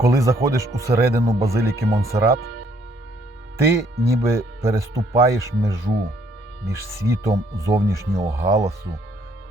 Коли заходиш усередину базиліки Монсеррат, ти ніби переступаєш межу між світом зовнішнього галасу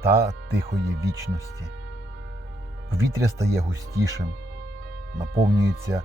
та тихої вічності. Повітря стає густішим, наповнюється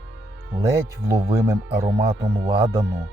ледь вловимим ароматом ладану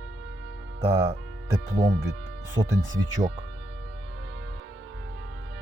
та теплом від сотень свічок.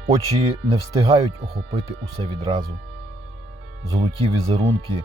Очі не встигають охопити усе відразу. Золоті візерунки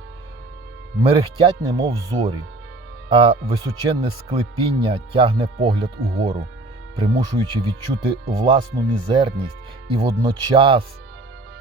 мерехтять, немов зорі, а височенне склепіння тягне погляд угору, примушуючи відчути власну мізерність і водночас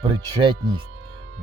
причетність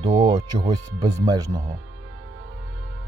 до чогось безмежного.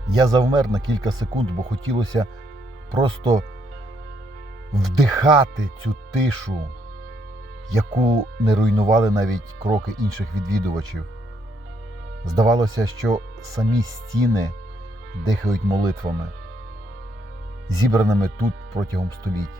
Я завмер на кілька секунд, бо хотілося просто вдихати цю тишу, яку не руйнували навіть кроки інших відвідувачів. Здавалося, що самі стіни дихають молитвами, зібраними тут протягом століть,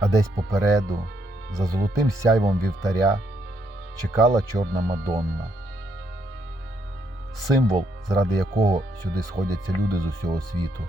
а десь попереду, за золотим сяйвом вівтаря, чекала чорна Мадонна. Символ, заради якого сюди сходяться люди з усього світу.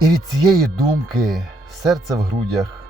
І від цієї думки серце в грудях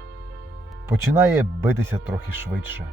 починає битися трохи швидше.